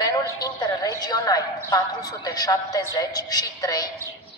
Stimați călători, trenul interregional 473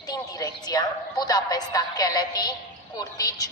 din direcția Budapesta-Keleti, Curtici,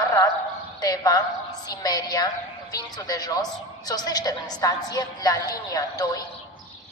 Arad, Teva, Simeria, Vințu de Jos, sosește în stație la linia 2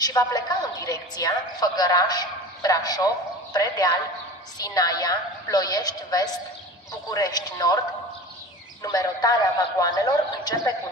și va pleca în direcția Făgăraș, Brașov, Predeal, Sinaia, Ploiești Vest, București Nord. Numerotarea vagoanelor începe cu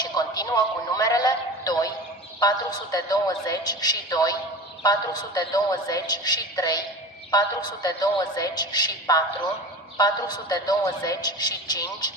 și continuă cu numerele 2, 420 și 2, 420 și 3, 420 și 4, 420 și 5.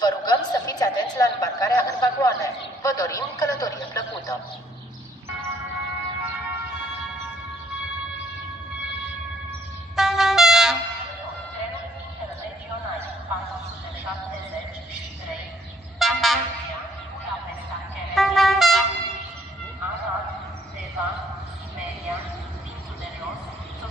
Vă rugăm să fiți atenți la îmbarcarea în vagoane. Vă dorim călătorie plăcută!